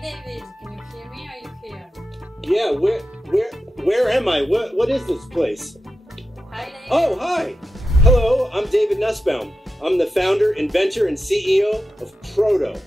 Hi David, can you hear me? Are you here? Yeah, where where where am I? What what is this place? Hi David. Oh, hi. Hello, I'm David Nussbaum. I'm the founder, inventor, and CEO of Proto.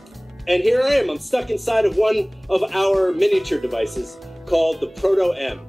And here I am. I'm stuck inside of one of our miniature devices called the Proto M.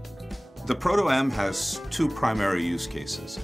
The Proto M has two primary use cases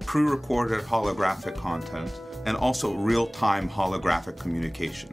pre recorded holographic content and also real time holographic communication,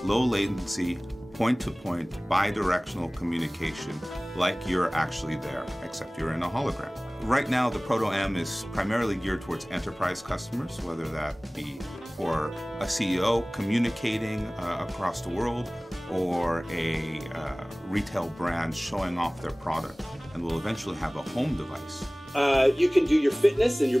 low latency, point to point, bi directional communication like you're actually there, except you're in a hologram. Right now, the Proto M is primarily geared towards enterprise customers, whether that be for a CEO communicating uh, across the world or a uh, retail brand showing off their product and will eventually have a home device. Uh, you can do your fitness and your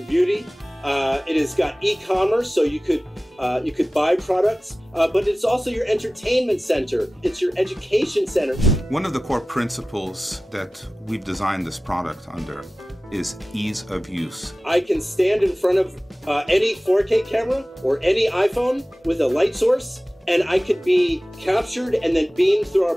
beauty. Uh, it has got e-commerce, so you could uh, you could buy products, uh, but it's also your entertainment center. It's your education center. One of the core principles that we've designed this product under is ease of use. I can stand in front of uh, any 4K camera or any iPhone with a light source, and I could be captured and then beamed through our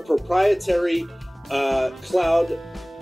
proprietary uh, cloud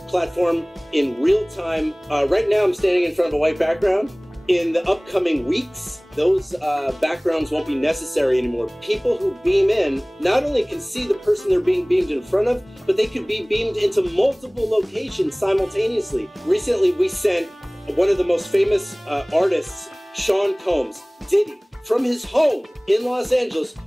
platform in real time. Uh, right now, I'm standing in front of a white background. In the upcoming weeks, those uh, backgrounds won't be necessary anymore. People who beam in not only can see the person they're being beamed in front of, but they could be beamed into multiple locations simultaneously. Recently, we sent one of the most famous uh, artists, Sean Combs, Diddy, from his home in Los Angeles,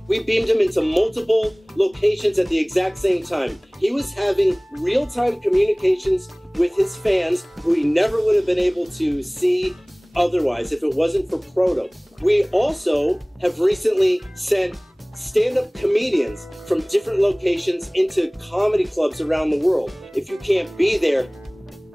we beamed him into multiple locations at the exact same time. He was having real time communications with his fans who he never would have been able to see otherwise if it wasn't for Proto. We also have recently sent stand up comedians from different locations into comedy clubs around the world. If you can't be there,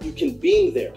you can beam there.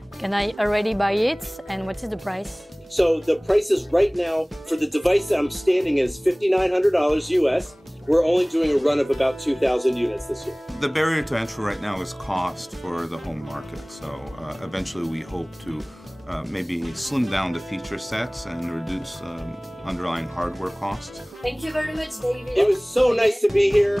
Can I already buy it? And what is the price? So the prices right now for the device that I'm standing is $5,900 US. We're only doing a run of about 2,000 units this year. The barrier to entry right now is cost for the home market. So uh, eventually we hope to uh, maybe slim down the feature sets and reduce um, underlying hardware costs. Thank you very much, David. It was so nice to be here.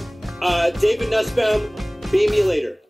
Uh, David Nussbaum, beam you later.